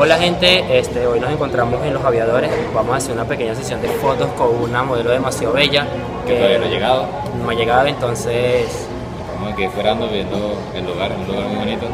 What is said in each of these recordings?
Hola gente, este, hoy nos encontramos en Los Aviadores, vamos a hacer una pequeña sesión de fotos con una modelo demasiado bella que todavía no ha llegado. No ha llegado, entonces... Estamos aquí esperando, viendo el lugar, un lugar muy bonito.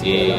Sí,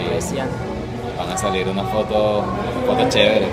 van a salir unas fotos, fotos chéveres.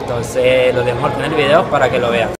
Entonces lo dejamos en el video para que lo vean.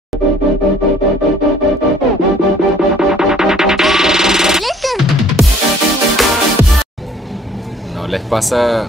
¿No les pasa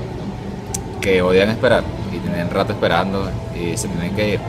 que odian esperar y tienen rato esperando y se tienen que ir?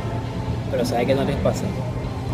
Pero ¿sabe qué no les pasa?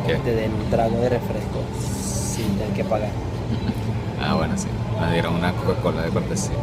¿Qué? Te den un trago de refresco sin tener que pagar. ah, bueno, sí. Me dieron una Coca-Cola de cortesía.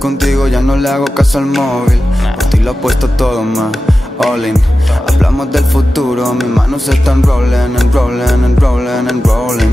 Contigo ya no le hago caso al móvil. Por ti lo he puesto todo más. All in. Hablamos del futuro, mis manos están rolling and rolling and rolling and rolling.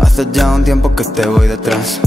Hace ya un tiempo que te voy detrás.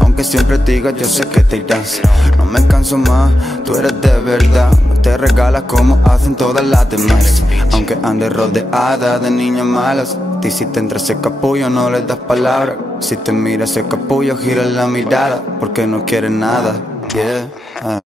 Aunque siempre te diga yo sé que te irás. No me canso más, tú eres de verdad. No te regalas como hacen todas las demás. Aunque andes rodeada de niñas malas Ti si te entra ese capullo no le das palabra Si te mira ese capullo gira la mirada Porque no quieres nada, yeah ah.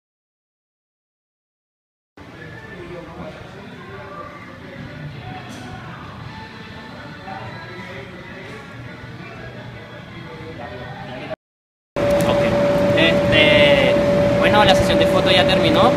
bueno, la sesión de fotos ya terminó.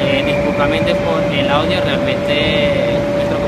Eh, disculpamente por el audio, realmente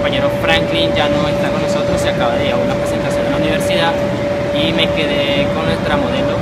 compañero Franklin ya no está con nosotros, se acaba de ir a una presentación en la universidad y me quedé con nuestra modelo.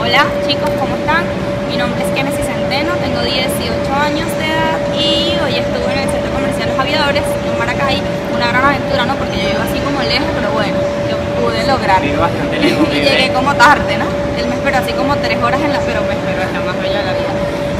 Hola chicos, ¿cómo están? Mi nombre es Kennedy Centeno, tengo 18 años de edad y hoy estuve en el Centro Comercial Los Aviadores en Maracay, una gran aventura, ¿no? Porque yo llego así como lejos, pero bueno, lo pude lograr. bastante lejos. y llegué como tarde, ¿no? Él me esperó así como tres horas en la, pero me esperó, es la más bella de la vida.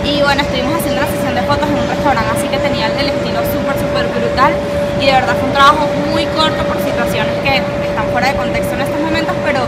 Y bueno, estuvimos haciendo la sesión de fotos en un restaurante, así que tenía el estilo súper, súper brutal. Y de verdad fue un trabajo muy corto por situaciones que están fuera de contexto en estos momentos, pero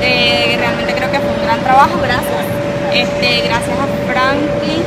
eh, realmente creo que fue un gran trabajo, gracias. Este, gracias a Franklin,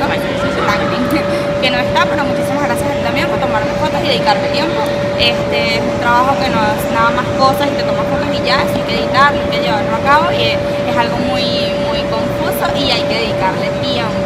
no, Franklin, que no está, pero muchísimas gracias a él también por tomarme fotos y dedicarme tiempo. Este es un trabajo que no es nada más cosas y te tomas fotos y ya, hay que editarlo, hay que llevarlo a cabo y es, algo muy, muy confuso y hay que dedicarle tiempo.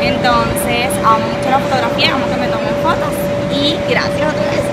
Entonces, amo mucho la fotografía, amo que me tomen fotos y gracias otra vez.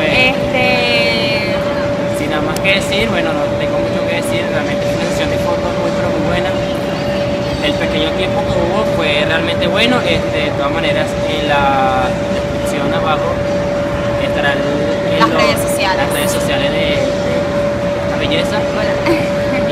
Eh, este... Sin nada más que decir, bueno, no tengo mucho que decir, realmente es una sesión de fotos muy pero muy buena. El pequeño tiempo que hubo fue realmente bueno, este, de todas maneras en la descripción abajo estarán las redes sociales, las redes sociales de, la belleza.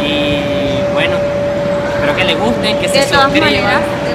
Y bueno, espero que les gusten, que se suscriban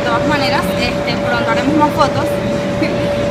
todas maneras, este, pronto haremos más fotos.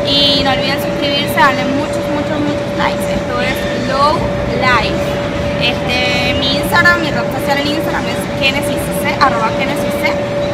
Y no olviden suscribirse, darle muchos, muchos, muchos likes. Esto es Low Life. Este, mi Instagram, mi red social en Instagram es KenesisC, arroba KenesisC.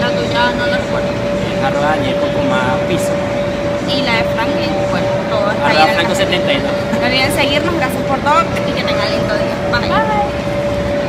La tuya no lo recuerdo. Es arroba Piso. Y la de Franklin, bueno, todo está arroba ahí. Franco 72. No olviden seguirnos, gracias por todo y que tengan lindo día. Bye. Bye.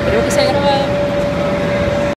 Creo que se ha grabado.